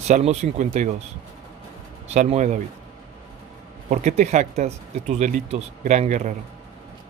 Salmo 52. Salmo de David. ¿Por qué te jactas de tus delitos, gran guerrero?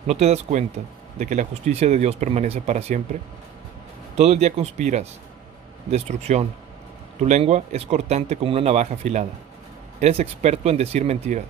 ¿No te das cuenta de que la justicia de Dios permanece para siempre? Todo el día conspiras, destrucción. Tu lengua es cortante como una navaja afilada. Eres experto en decir mentiras.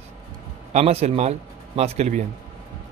Amas el mal más que el bien,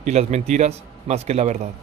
y las mentiras más que la verdad.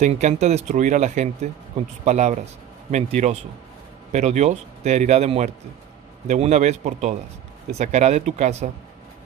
Te encanta destruir a la gente con tus palabras, mentiroso. Pero Dios te herirá de muerte, de una vez por todas, te sacará de tu casa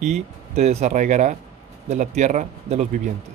y te desarraigará de la tierra de los vivientes.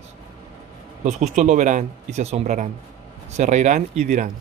Los justos lo verán y se asombrarán, se reirán y dirán,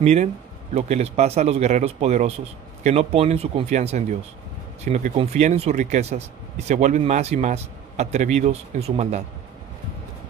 miren lo que les pasa a los guerreros poderosos que no ponen su confianza en Dios, sino que confían en sus riquezas y se vuelven más y más atrevidos en su maldad.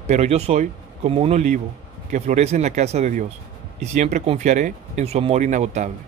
Pero yo soy como un olivo que florece en la casa de Dios, y siempre confiaré en su amor inagotable.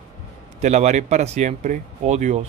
Te lavaré para siempre, oh Dios,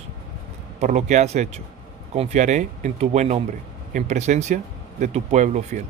por lo que has hecho. Confiaré en tu buen nombre, en presencia de tu pueblo fiel.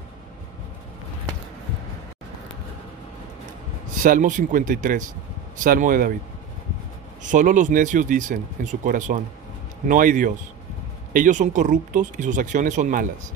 Salmo 53, Salmo de David. Solo los necios dicen en su corazón, no hay Dios. Ellos son corruptos y sus acciones son malas.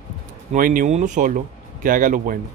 No hay ni uno solo que haga lo bueno.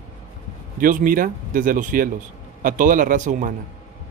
Dios mira desde los cielos a toda la raza humana.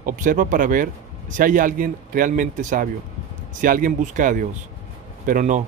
Observa para ver si hay alguien realmente sabio, si alguien busca a Dios. Pero no,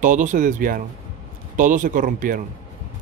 todos se desviaron, todos se corrompieron.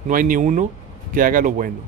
No hay ni uno que haga lo bueno,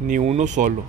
ni uno solo.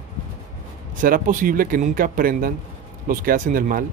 ¿Será posible que nunca aprendan los que hacen el mal?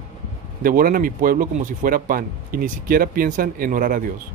Devoran a mi pueblo como si fuera pan y ni siquiera piensan en orar a Dios.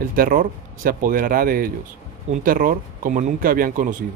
El terror se apoderará de ellos, un terror como nunca habían conocido.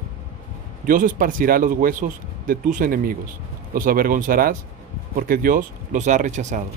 Dios esparcirá los huesos de tus enemigos, los avergonzarás, porque Dios los ha rechazado.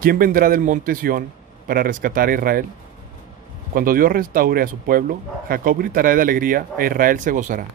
¿Quién vendrá del monte Sión para rescatar a Israel? Cuando Dios restaure a su pueblo, Jacob gritará de alegría e Israel se gozará.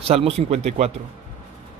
Salmo 54.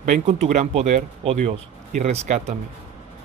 Ven con tu gran poder, oh Dios, y rescátame.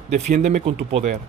Defiéndeme con tu poder.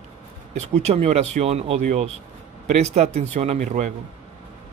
Escucha mi oración, oh Dios. Presta atención a mi ruego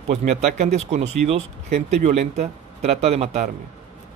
pues me atacan desconocidos, gente violenta trata de matarme.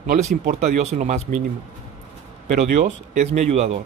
No les importa a Dios en lo más mínimo. Pero Dios es mi ayudador.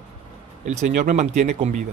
El Señor me mantiene con vida.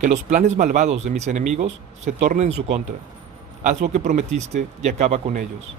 Que los planes malvados de mis enemigos se tornen en su contra. Haz lo que prometiste y acaba con ellos.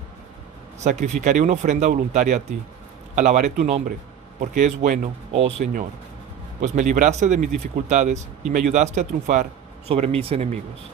Sacrificaré una ofrenda voluntaria a ti. Alabaré tu nombre, porque es bueno, oh Señor, pues me libraste de mis dificultades y me ayudaste a triunfar sobre mis enemigos.